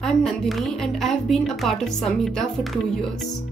I'm Nandini and I have been a part of Samhita for two years.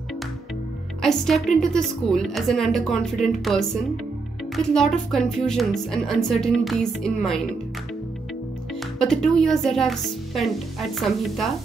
I stepped into the school as an underconfident person with lot of confusions and uncertainties in mind. But the two years that I've spent at Samhita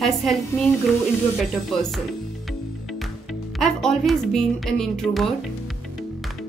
has helped me grow into a better person. I've always been an introvert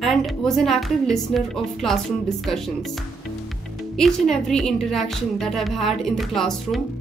and was an active listener of classroom discussions. Each and every interaction that I've had in the classroom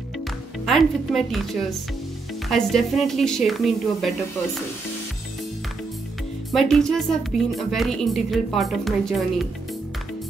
and with my teachers has definitely shaped me into a better person. My teachers have been a very integral part of my journey.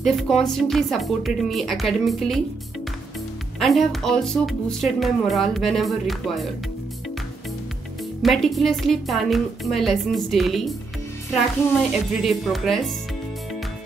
They've constantly supported me academically and have also boosted my morale whenever required. Meticulously planning my lessons daily, tracking my everyday progress,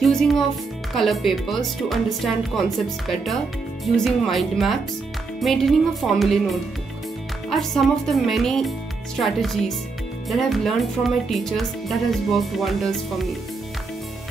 using of color papers to understand concepts better, using mind maps, maintaining a formulae notebook are some of the many strategies that I've learned from my teachers that has worked wonders for me.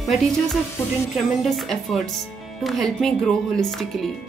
My teachers have put in tremendous efforts to help me grow holistically.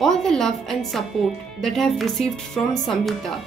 All the love and support that I have received from Samhita,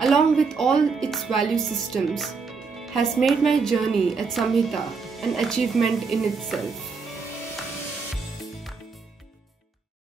along with all its value systems, has made my journey at Samhita an achievement in itself.